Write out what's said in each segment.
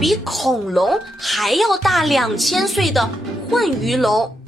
比恐龙还要大两千岁的混鱼龙。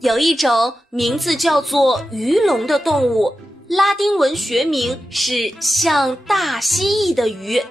有一种名字叫做鱼龙的动物。拉丁文学名是像大蜥蜴的鱼，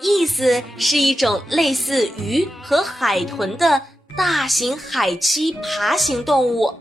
意思是一种类似鱼和海豚的大型海栖爬行动物。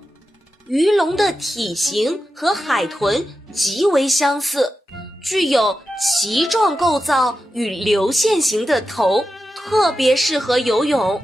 鱼龙的体型和海豚极为相似，具有鳍状构造与流线型的头，特别适合游泳。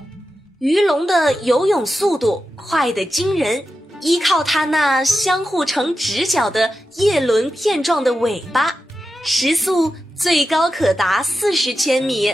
鱼龙的游泳速度快得惊人。依靠它那相互成直角的叶轮片状的尾巴，时速最高可达四十千米。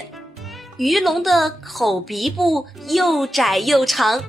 鱼龙的口鼻部又窄又长，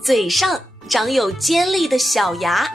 嘴上长有尖利的小牙，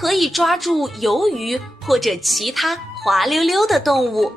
可以抓住鱿鱼或者其他滑溜溜的动物。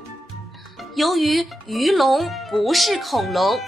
由于鱼龙不是恐龙，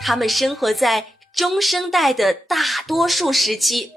它们生活在中生代的大多数时期。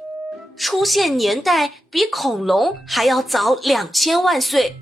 出现年代比恐龙还要早两千万岁，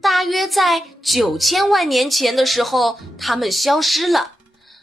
大约在九千万年前的时候，它们消失了，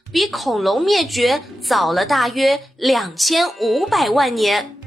比恐龙灭绝早了大约两千五百万年。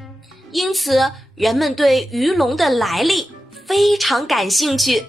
因此，人们对鱼龙的来历非常感兴趣。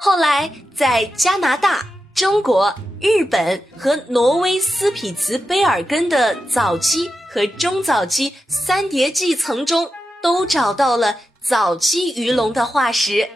后来，在加拿大、中国、日本和挪威斯匹茨卑尔根的早期。和中早期三叠纪层中都找到了早期鱼龙的化石，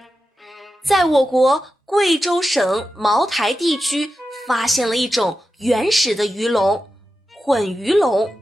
在我国贵州省茅台地区发现了一种原始的鱼龙——混鱼龙。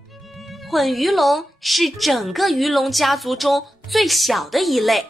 混鱼龙是整个鱼龙家族中最小的一类。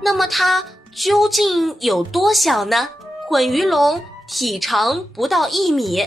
那么它究竟有多小呢？混鱼龙体长不到一米，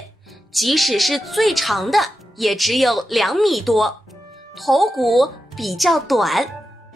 即使是最长的。也只有两米多，头骨比较短，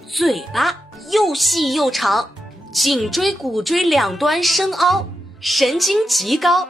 嘴巴又细又长，颈椎、骨椎两端深凹，神经极高，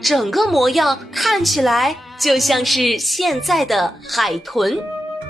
整个模样看起来就像是现在的海豚。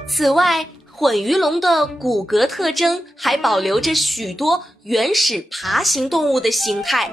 此外，混鱼龙的骨骼特征还保留着许多原始爬行动物的形态。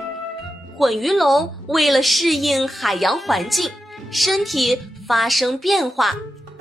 混鱼龙为了适应海洋环境，身体。发生变化，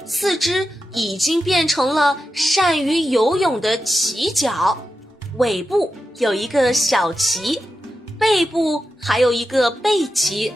四肢已经变成了善于游泳的鳍脚，尾部有一个小鳍，背部还有一个背鳍。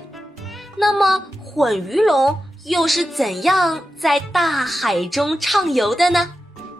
那么，混鱼龙又是怎样在大海中畅游的呢？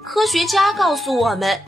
科学家告诉我们，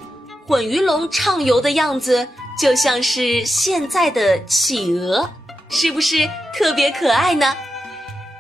混鱼龙畅游的样子就像是现在的企鹅，是不是特别可爱呢？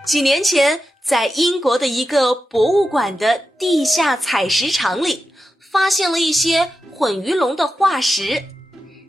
几年前。在英国的一个博物馆的地下采石场里，发现了一些混鱼龙的化石。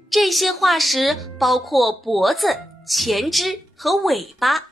这些化石包括脖子、前肢和尾巴。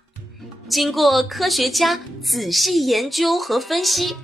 经过科学家仔细研究和分析，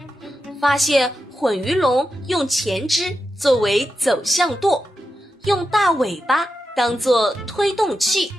发现混鱼龙用前肢作为走向舵，用大尾巴当做推动器。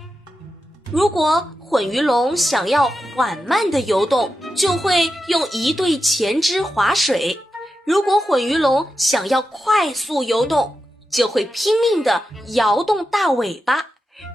如果混鱼龙想要缓慢的游动，就会用一对前肢划水；如果混鱼龙想要快速游动，就会拼命地摇动大尾巴，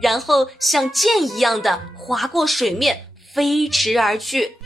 然后像箭一样的划过水面，飞驰而去。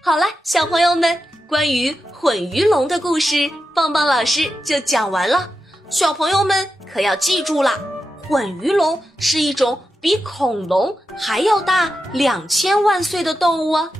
好了，小朋友们，关于混鱼龙的故事，棒棒老师就讲完了。小朋友们可要记住了，混鱼龙是一种。比恐龙还要大两千万岁的动物哦！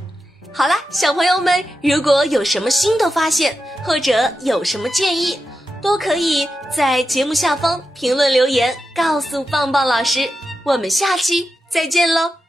好啦，小朋友们，如果有什么新的发现，或者有什么建议，都可以在节目下方评论留言告诉棒棒老师。我们下期再见喽！